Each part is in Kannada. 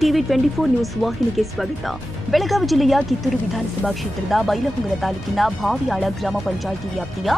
ಟಿವಿ ಟ್ವೆಂಟಿ ಫೋರ್ ನ್ಯೂಸ್ ವಾಹಿನಿಗೆ ಸ್ವಾಗತ. ಬೆಳಗಾವಿ ಜಿಲ್ಲೆಯ ಕಿತ್ತೂರು ವಿಧಾನಸಭಾ ಕ್ಷೇತ್ರದ ಬೈಲಹೊಂಗಲ ತಾಲೂಕಿನ ಭಾವಿಯಾಳ ಗ್ರಾಮ ಪಂಚಾಯಿತಿ ವ್ಯಾಪ್ತಿಯ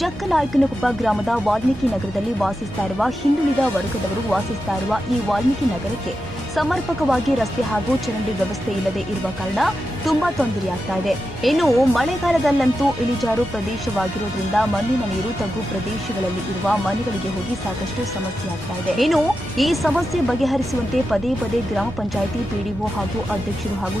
ಜಕ್ಕನಾಯಕನಕೊಪ್ಪ ಗ್ರಾಮದ ವಾಲ್ಮೀಕಿ ನಗರದಲ್ಲಿ ವಾಸಿಸ್ತಾ ಇರುವ ಹಿಂದುಳಿದ ವರ್ಗದವರು ವಾಸಿಸ್ತಾ ಇರುವ ಈ ವಾಲ್ಮೀಕಿ ನಗರಕ್ಕೆ ಸಮರ್ಪಕವಾಗಿ ರಸ್ತೆ ಹಾಗೂ ಚರಂಡಿ ವ್ಯವಸ್ಥೆ ಇಲ್ಲದೆ ಇರುವ ಕಾರಣ ತುಂಬಾ ತೊಂದರೆಯಾಗ್ತಾ ಇದೆ. ಇನ್ನು ಮಳೆಗಾಲದಲ್ಲಂತೂ ಇಳಿಜಾರು ಪ್ರದೇಶವಾಗಿರೋದ್ರಿಂದ ಮಣ್ಣಿನ ನೀರು ತಗ್ಗು ಪ್ರದೇಶಗಳಲ್ಲಿ ಇರುವ ಮನೆಗಳಿಗೆ ಹೋಗಿ ಸಾಕಷ್ಟು ಸಮಸ್ಯೆ ಆಗ್ತಾ ಇದೆ. ಇನ್ನು ಈ ಸಮಸ್ಯೆ ಬಗೆಹರಿಸುವಂತೆ ಪದೇ ಪದೇ ಗ್ರಾಮ ಪಂಚಾಯಿತಿ ಪಿಡಿಒ ಹಾಗೂ ಅಧ್ಯಕ್ಷರು ಹಾಗೂ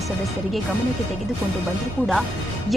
ಸದಸ್ಯರಿಗೆ ಗಮನಕ್ಕೆ ತೆಗೆದುಕೊಂಡು ಬಂದರೂ ಕೂಡ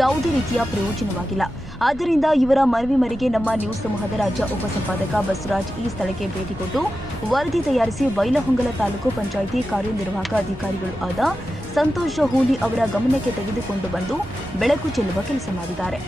ಯಾವುದೇ ರೀತಿಯ ಪ್ರಯೋಜನವಾಗಿಲ್ಲ. ಆದ್ದರಿಂದ ಇವರ ಮನವಿ ಮರೆಗೆ ನಮ್ಮ ನ್ಯೂಸ್ ಸಮೂಹದ ರಾಜ್ಯ ಉಪಸಂಪಾದಕ ಬಸವರಾಜ್ ಈ ಸ್ಥಳಕ್ಕೆ ಭೇಟಿ ಕೊಟ್ಟು ವರದಿ ತಯಾರಿಸಿ ಬೈಲಹೊಂಗಲ ತಾಲೂಕು ಪಂಚಾಯಿತಿ ಕಾರ್ಯನಿರ್ವಾಹಕ ಅಧಿಕಾರಿಗಳು ಆದ ಸಂತೋಷ ಹೂಲಿ ಅವರ ಗಮನಕ್ಕೆ ತೆಗೆದುಕೊಂಡು ಬಂದು ಬೆಳಕು ಚೆಲ್ಲುವ ಕೆಲಸ ಮಾಡಿದ್ದಾರೆ.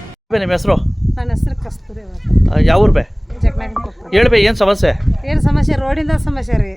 ನಿಮ್ಮ ಹೆಸರು? ನನ್ನ ಹೆಸರು ಕಸ್ತೂರಿ ಯಾವ ಬೇ? ಹೇಳ್ಬೇ ಏನು ಸಮಸ್ಯೆ? ಏನು ಸಮಸ್ಯೆ? ರೋಡಿಂದ ಸಮಸ್ಯೆ ರೀ.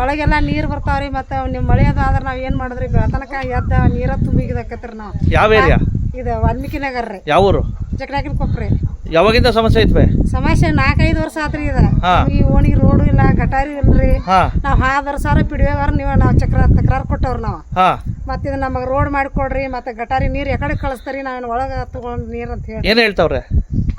ಒಳಗೆಲ್ಲ ನೀರು ಬರ್ತಾವ್ರಿ ಮತ್ತೆ ನಿಮ್ಮ ಮಳೆ ಅದು ಆದ್ರೆ ನಾವು ಏನು ಮಾಡಿದ್ರಿ? ಬೆಳತನಕ ಎದ್ದ ನೀರ ತುಂಬಿಗಿದ್ರಿ ನಾವು. ಯಾವ ಏರಿಯಾ? ಇದು ವಾಲ್ಮೀಕಿ ನಗರ ರೀ. ಯಾವ ಊರು? ಜಗನಾಗಿನ ಕೊಪ್ರಿ ಯಾವಾಗಿಂದ ಸಮಸ್ಯೆ ಐತ್ ಸಮಸ್ಯೆ ನಾಲ್ಕೈದು ವರ್ಷ ಆತ್ರಿ ಇದ. ಹಾ. ಈ ಓಣಿಗೆ ರೋಡು ಇಲ್ಲ ಗಟಾರಿ ಇಲ್ರಿ. ಹಾ. ನಾವು ಹಾದರ ಸಾರ ಪಿಡಿಯೋವಾರ ನೀವು ನಾವ್ ಚಕ್ರ ತಕರಾರು ಕೊಟ್ಟವ್ರ ನಾವ್. ಹಾ. ಮತ್ತೆ ಇದು ನಮಗೆ ರೋಡ್ ಮಾಡಿಕೊಡ್ರಿ ಮತ್ತೆ ಗಟಾರಿ ನೀರ್ ಎಕಡೆ ಕಳಿಸ್ತಾರಿ ನಾವ್ ಒಳಗ ತಗೊಂಡ್ ನೀರ್ ಅಂತ ಹೇಳಿ. ಏನ್ ಹೇಳ್ತಾವ್ರೆ?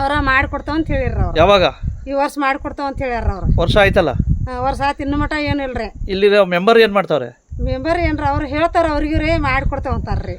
ಅವ್ರ ಮಾಡ್ಕೊಡ್ತಾವ್ ಅಂತ ಹೇಳಿರ ಅವ್ರು. ಯಾವಾಗ? ಈ ವರ್ಷ ಮಾಡ್ಕೊಡ್ತಾವ್ ಅಂತ ಹೇಳ್ಯಾರ ಅವ್ರ. ವರ್ಷ ಆಯ್ತಲ್ಲ? ಆ, ವರ್ಷ ಆಯ್ತು ಇನ್ನು ಮಟ ಏನು ಇಲ್ರಿ. ಇಲ್ಲಿ ಮೆಂಬರ್ ಏನ್ ಮಾಡ್ತಾವ್ರೆ? ಮೆಂಬರ್ ಏನ್ರ ಅವ್ರು ಹೇಳ್ತಾರ ಅವ್ರಿಗೆ ರೀ ಮಾಡ್ಕೊಡ್ತೇವೆ ಅಂತಾರ್ರಿ.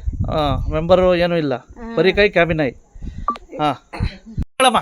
ಮೆಂಬರು ಏನೂ ಇಲ್ಲ. ಬರೀ ಕೈ ಕ್ಯಾಬಿನೈ. ಹಾಂ. ಹೇಳಮ್ಮ.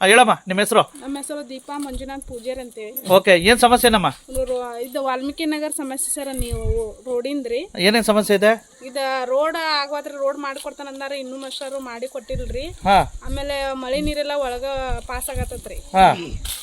ಹಾಂ ಹೇಳಮ್ಮ ನಿಮ್ಮ ಹೆಸರು? ನಮ್ಮ ಹೆಸರು ದೀಪಾ ಮಂಜುನಾಥ್ ಪೂಜಾರಿ ಅಂತೇಳಿ. ಓಕೆ ಏನು ಸಮಸ್ಯೆನಮ್ಮ ರೋ- ಇದು ವಾಲ್ಮೀಕಿ ನಗರ್ ಸಮಸ್ಯೆ ಸರ್ ನೀವು ರೋಡಿಂದ್ರಿ. ಏನೇನು ಸಮಸ್ಯೆ ಇದೆ? ಇದ ರೋಡ್ ಆಗವಾದ್ರೆ ರೋಡ್ ಮಾಡಿಕೊಡ್ತಾನಂದಾರ ಇನ್ನೂ ಮಸ್ಟರು ಮಾಡಿ ಕೊಟ್ಟಿಲ್ರಿ. ಹಾಂ. ಆಮೇಲೆ ಮಳೆ ನೀರೆಲ್ಲ ಒಳಗ ಪಾಸ್ ಆಗತ್ತತ್ರಿ. ಹಾಂ.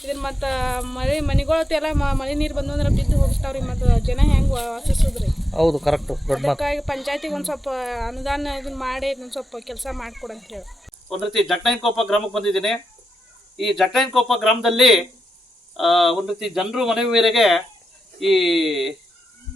ಇದನ್ನ ಮತ್ತ ಮಳೆ ಮನಿಗಳತ್ತು ಎಲ್ಲಾ ಮ- ಮಳೆ ನೀರು ಬಂದು ಅಂದ್ರೆ ಬಿದ್ದು ಹೋಗ್ತಾವ್ರಿ ಮತ್ತ ಜನ ಹೆಂಗ್ ವಾಸಿಸುದ್ರಿ. ಹೌದು ಕರೆಕ್ಟು ದೊಡ್ಡ ಮಾತು. ಅದಕ್ಕಾಗಿ ಪಂಚಾಯತಿಗೆ ಒಂದ್ ಸ್ವಲ್ಪ ಅನುದಾನ ಇದನ್ನ ಮಾಡಿ ಇದನ್ನ ಸ್ವಲ್ಪ ಕೆಲಸ ಮಾಡ್ಕೊಡಂತ ಹೇಳಿ ಒಂದು ರೀತಿ ಜಟ್ನಾಯನಕೊಪ್ಪ ಗ್ರಾಮಕ್ಕೆ ಬಂದಿದ್ದೀನಿ. ಈ ಜಟ್ನಾಯನಕೊಪ್ಪ ಗ್ರಾಮದಲ್ಲಿ ಒಂದು ರೀತಿ ಜನರು ಮನವಿ ಮೇರೆಗೆ ಈ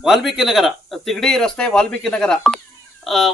ವಾಲ್ಮೀಕಿ ನಗರ, ತಿಗಡಿ ರಸ್ತೆ ವಾಲ್ಮೀಕಿ ನಗರ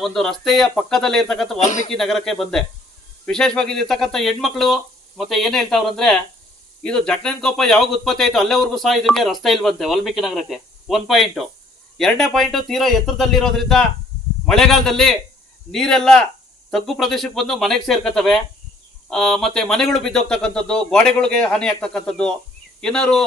ಒಂದು ರಸ್ತೆಯ ಪಕ್ಕದಲ್ಲಿ ಇರ್ತಕ್ಕಂಥ ವಾಲ್ಮೀಕಿ ನಗರಕ್ಕೆ ಬಂದೆ. ವಿಶೇಷವಾಗಿ ಇಲ್ಲಿರ್ತಕ್ಕಂಥ ಹೆಣ್ಮಕ್ಳು ಮತ್ತೆ ಏನು ಹೇಳ್ತಾವ್ರಂದ್ರೆ ಇದು ಜಟ್ನಾಯನಕೊಪ್ಪ ಯಾವಾಗ ಉತ್ಪತ್ತಿ ಆಯಿತು ಅಲ್ಲೇವರೆಗೂ ಸಹ ಇದಕ್ಕೆ ರಸ್ತೆ ಇಲ್ವಂತೆ ವಾಲ್ಮೀಕಿ ನಗರಕ್ಕೆ. ಒನ್ ಪಾಯಿಂಟು ಎರಡನೇ ಪಾಯಿಂಟು ತೀರಾ ಎತ್ತರದಲ್ಲಿರೋದ್ರಿಂದ ಮಳೆಗಾಲದಲ್ಲಿ ನೀರೆಲ್ಲ ತಗ್ಗು ಪ್ರದೇಶಕ್ಕೆ ಬಂದು ಮನೆಗೆ ಸೇರ್ಕತ್ತವೆ. ಮತ್ತು ಮನೆಗಳು ಬಿದ್ದೋಗ್ತಕ್ಕಂಥದ್ದು, ಗೋಡೆಗಳಿಗೆ ಹಾನಿ ಆಗ್ತಕ್ಕಂಥದ್ದು, ಏನಾದ್ರು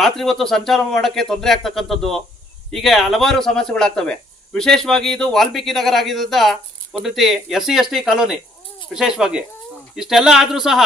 ರಾತ್ರಿ ಹೊತ್ತು ಸಂಚಾರ ಮಾಡೋಕ್ಕೆ ತೊಂದರೆ ಆಗ್ತಕ್ಕಂಥದ್ದು, ಹೀಗೆ ಹಲವಾರು ಸಮಸ್ಯೆಗಳಾಗ್ತವೆ. ವಿಶೇಷವಾಗಿ ಇದು ವಾಲ್ಮೀಕಿ ನಗರ ಆಗಿದ್ದರಿಂದ ಒಂದು ರೀತಿ S C S T colony, ವಿಶೇಷವಾಗಿ. ಇಷ್ಟೆಲ್ಲ ಆದರೂ ಸಹ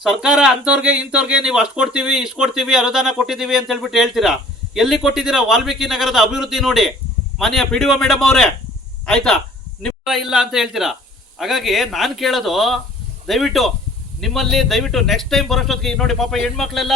ಸರ್ಕಾರ ಅಂಥವ್ರಿಗೆ ಇಂಥವ್ರಿಗೆ ನೀವು ಅಷ್ಟು ಕೊಡ್ತೀವಿ, ಇಷ್ಟು ಕೊಡ್ತೀವಿ, ಅನುದಾನ ಕೊಟ್ಟಿದ್ದೀವಿ ಅಂತ ಹೇಳ್ಬಿಟ್ಟು ಹೇಳ್ತೀರಾ? ಎಲ್ಲಿ ಕೊಟ್ಟಿದ್ದೀರಾ ವಾಲ್ಮೀಕಿ ನಗರದ ಅಭಿವೃದ್ಧಿ ನೋಡಿ. ಮಾನ್ಯ ಪಿ ಡಿ ಮೇಡಮ್ ಅವರೇ, ಆಯಿತಾ? ನಿಮ್ಮ ಇಲ್ಲ ಅಂತ ಹೇಳ್ತೀರಾ? ಹಾಗಾಗಿ ನಾನು ಕೇಳೋದು, ದಯವಿಟ್ಟು ನಿಮ್ಮಲ್ಲಿ, ದಯವಿಟ್ಟು ನೆಕ್ಸ್ಟ್ ಟೈಮ್ ಬರೋಷ್ಟೊತ್ತಿಗೆ ನೋಡಿ ಪಾಪ ಹೆಣ್ಮಕ್ಳೆಲ್ಲ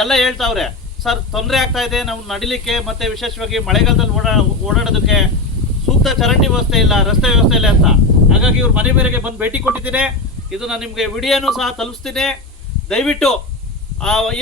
ಎಲ್ಲ ಹೇಳ್ತಾವ್ರೆ, ಸರ್, ತೊಂದರೆ ಆಗ್ತಾ ಇದೆ, ನಾವು ನಡಿಲಿಕ್ಕೆ ಮತ್ತು ವಿಶೇಷವಾಗಿ ಮಳೆಗಾಲದಲ್ಲಿ ಓಡಾ, ಓಡಾಡೋದಕ್ಕೆ ಸೂಕ್ತ ಚರಂಡಿ ವ್ಯವಸ್ಥೆ ಇಲ್ಲ, ರಸ್ತೆ ವ್ಯವಸ್ಥೆ ಇಲ್ಲ ಅಂತ. ಹಾಗಾಗಿ ಇವ್ರ ಮನೆ ಮೇರೆಗೆ ಬಂದು ಭೇಟಿ ಕೊಟ್ಟಿದ್ದೀನಿ ಇದು ನಾನು ನಿಮಗೆ ವಿಡಿಯೋನೂ ಸಹ ತಲುಪಿಸ್ತೀನಿ. ದಯವಿಟ್ಟು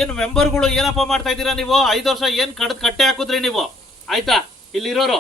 ಏನು ಮೆಂಬರ್ಗಳು ಏನಪ್ಪ ಮಾಡ್ತಾ ಇದ್ದೀರಾ ನೀವು? ಐದು ವರ್ಷ ಏನು ಕಡ್ದು ಕಟ್ಟೆ ಹಾಕಿದ್ರಿ ನೀವು? ಆಯಿತಾ? ಇಲ್ಲಿರೋರು?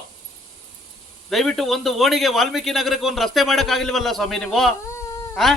ದಯವಿಟ್ಟು ಒಂದು ಓಣಿಗೆ ವಾಲ್ಮೀಕಿ ನಗರಕ್ಕೆ ಒಂದು ರಸ್ತೆ ಮಾಡೋಕ್ಕಾಗಿಲ್ವಲ್ಲ ಸ್ವಾಮಿ ನೀವು? ಆ?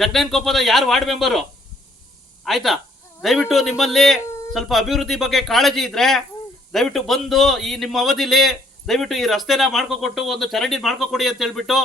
ಜಗ್ನೇನ್ ಕೊಪ್ಪದ ಯಾರು ವಾರ್ಡ್ ಮೆಂಬರು? ಆಯ್ತಾ? ದಯವಿಟ್ಟು ನಿಮ್ಮಲ್ಲಿ ಸ್ವಲ್ಪ ಅಭಿವೃದ್ಧಿ ಬಗ್ಗೆ ಕಾಳಜಿ ಇದ್ರೆ ದಯವಿಟ್ಟು ಬಂದು ಈ ನಿಮ್ಮ ಅವಧಿಲಿ ದಯವಿಟ್ಟು ಈ ರಸ್ತೆನ ಮಾಡ್ಕೊಕೊಟ್ಟು ಒಂದು ಚರಂಡಿ ಮಾಡ್ಕೊಕೊಡಿ ಅಂತ ಹೇಳ್ಬಿಟ್ಟು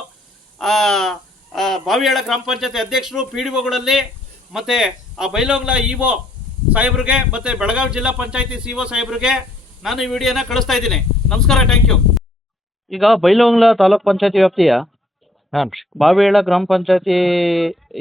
ಬಾವಿಯಾಳ ಗ್ರಾಮ ಪಂಚಾಯತಿ ಅಧ್ಯಕ್ಷರು, ಪಿ ಡಿ ಒಗಳಲ್ಲಿ ಮತ್ತೆ ಆ ಬೈಲೋಗ್ಲಾ ಇ ಒ ಸಾಹೇಬ್ರಿಗೆ ಮತ್ತೆ ಬೆಳಗಾವಿ ಜಿಲ್ಲಾ ಪಂಚಾಯತಿ ಸಿ ಒ ಸಾಹೇಬ್ರಿಗೆ ನಾನು ಈ ವಿಡಿಯೋನ ಕಳಿಸ್ತಾ ಇದ್ದೀನಿ. ನಮಸ್ಕಾರ ಥ್ಯಾಂಕ್ ಯು ಈಗ ಬೈಲಹೊಂಗಲ ತಾಲೂಕ್ ಪಂಚಾಯತಿ ವ್ಯಾಪ್ತಿಯ ಹಾಂ ರೀ. ಬಾವಿಯಾಳ ಗ್ರಾಮ ಪಂಚಾಯತಿ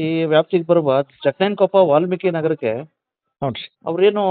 ಈ ವ್ಯಾಪ್ತಿಗೆ ಬರುವ ಜಕ್ಕನಕೊಪ್ಪ ವಾಲ್ಮೀಕಿ ನಗರಕ್ಕೆ ಹ್ಞೂ ರೀ. ಅವ್ರೇನು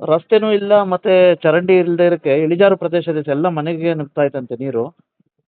ರಸ್ತೆನೂ ಇಲ್ಲ ಮತ್ತೆ ಚರಂಡಿ ಇಲ್ಲದೆ ಇರಕ್ಕೆ ಇಳಿಜಾರು ಪ್ರದೇಶ ಇದೆ ಎಲ್ಲ ಮನೆಗೆ ನುಗ್ತಾ ಇತ್ತಂತೆ ನೀರು.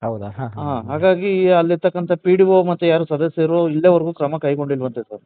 ಹೌದಾ? ಹಾಂ ಹಾ ಹಾಗಾಗಿ ಅಲ್ಲಿರ್ತಕ್ಕಂಥ ಪಿ ಡಿ ಒ ಮತ್ತೆ ಯಾರು ಸದಸ್ಯರು ಇಲ್ಲೇವರೆಗೂ ಕ್ರಮ ಕೈಗೊಂಡಿಲ್ವಂತೆ ಸರ್.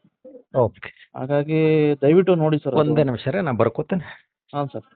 ಓಕೆ. ಹಾಗಾಗಿ ದಯವಿಟ್ಟು ನೋಡಿ ಸರ್ ಒಂದೇ ನಿಮಿಷ ನಾನು ಬರ್ಕೊತೇನೆ ಬರ್ಕೋತೇನೆ. ಹಾಂ ಸರ್.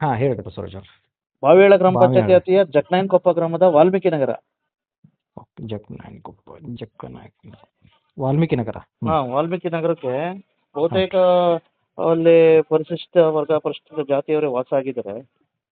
ಹಾಂ ಹೇಳಿ ಬಸವರಾಜ್ ಅವ್ರು. ಬಾವಿಯಾಳ ಗ್ರಾಮ ಪಂಚಾಯತಿ ಅತಿಯ ವ್ಯಾಪ್ತಿಯ ಜಕ್ನಾಯನ್ಕೊಪ್ಪ ಗ್ರಾಮದ ವಾಲ್ಮೀಕಿ ನಗರ. ಓಕೆ ಕೊಪ್ಪ ಜಕ್ಕ ವಾಲ್ಮೀಕಿ ನಗರ? ಹಾ ವಾಲ್ಮೀಕಿ ನಗರಕ್ಕೆ ಬಹುತೇಕ ಅಲ್ಲಿ ಪರಿಶಿಷ್ಟ ವರ್ಗ ಪರಿಶಿಷ್ಟ ಜಾತಿಯವರೇ ವಾಸ ಆಗಿದ್ದಾರೆ.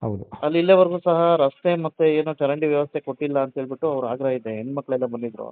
ಹೌದು. ಅಲ್ಲಿ ಇಲ್ಲಿವರೆಗೂ ಸಹ ರಸ್ತೆ ಮತ್ತೆ ಏನೋ ಚರಂಡಿ ವ್ಯವಸ್ಥೆ ಕೊಟ್ಟಿಲ್ಲ ಅಂತ ಹೇಳ್ಬಿಟ್ಟು ಅವ್ರ ಆಗ್ರಹ ಇದೆ. ಹೆಣ್ಮಕ್ಳೆಲ್ಲ ಬಂದಿದ್ರು.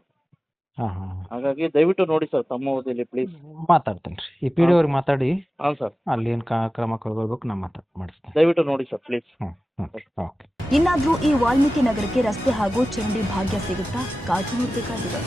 ಹಾಂ ಹಾಂ ಹಾಗಾಗಿ ದಯವಿಟ್ಟು ನೋಡಿ ಸರ್ ತಮ್ಮ ಅವಧಿಯಲ್ಲಿ ಪ್ಲೀಸ್ ಮಾತಾಡ್ತೇನೆ ರೀ. ಈ ಪಿ ಡಿ ಅವ್ರಿಗೆ ಮಾತಾಡಿ. ಹಾಂ ಸರ್. ಅಲ್ಲಿ ಏನು ಕ್ರಮ ಕೈಗೊಳ್ಬೇಕು ನಾ ಮಾತಾಡಿ ಮಾಡಿಸ್ತೇನೆ. ದಯವಿಟ್ಟು ನೋಡಿ ಸರ್ ಪ್ಲೀಸ್ ಹ್ಞೂ ಹ್ಞೂ ಓಕೆ. ಇನ್ನಾದ್ರೂ ಈ ವಾಲ್ಮೀಕಿ ನಗರಕ್ಕೆ ರಸ್ತೆ ಹಾಗೂ ಚರಂಡಿ ಭಾಗ್ಯ ಸಿಗುತ್ತಾ? ಕಾಜು ನೋಡಬೇಕಾಗಿದೆ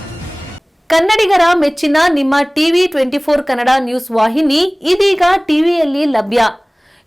ಕನ್ನಡಿಗರ ಮೆಚ್ಚಿನ ನಿಮ್ಮ TV twenty four Kannada news ವಾಹಿನಿ ಇದೀಗ ಟಿವಿಯಲ್ಲಿ ಲಭ್ಯ.